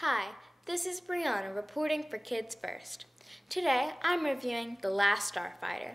Hi, this is Brianna reporting for Kids First. Today I'm reviewing The Last Starfighter.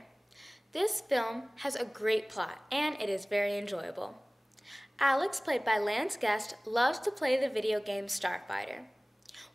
This film has a great plot and it is very enjoyable. Alex, played by Lance Guest, loves to play the video game Starfighter.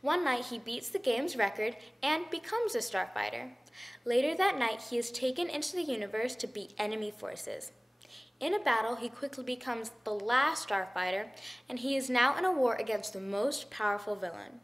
One night he beats the game's record and becomes a starfighter. Later that night he is taken into the universe to beat enemy forces. In a battle, he quickly becomes the last starfighter, and he is now in a war against the most powerful villain.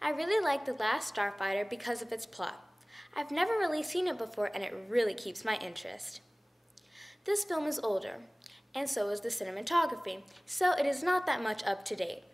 I really like The Last Starfighter because of its plot. I've never really seen it before, and it really keeps my interest. This film is older, and so is the cinematography, so it is not that much up to date.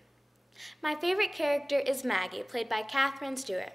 My favorite character is Maggie, played by Catherine Stewart.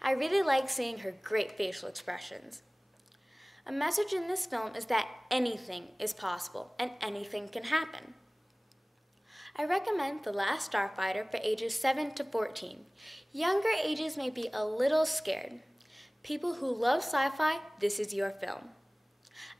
I really like seeing her great facial expressions. A message in this film is that anything is possible and anything can happen. I recommend The Last Starfighter for ages 7 to 14. Younger ages may be a little scared. People who love sci fi, this is your film.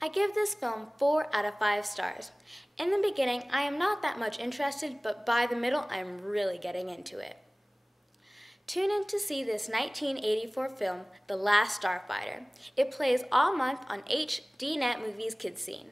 I give this film 4 out of 5 stars. In the beginning, I am not that much interested, but by the middle, I am really getting into it. Tune in to see this 1984 film, The Last Starfighter. It plays all month on HDNet Movies Kids Scene.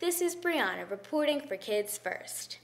This is Brianna reporting for Kids First.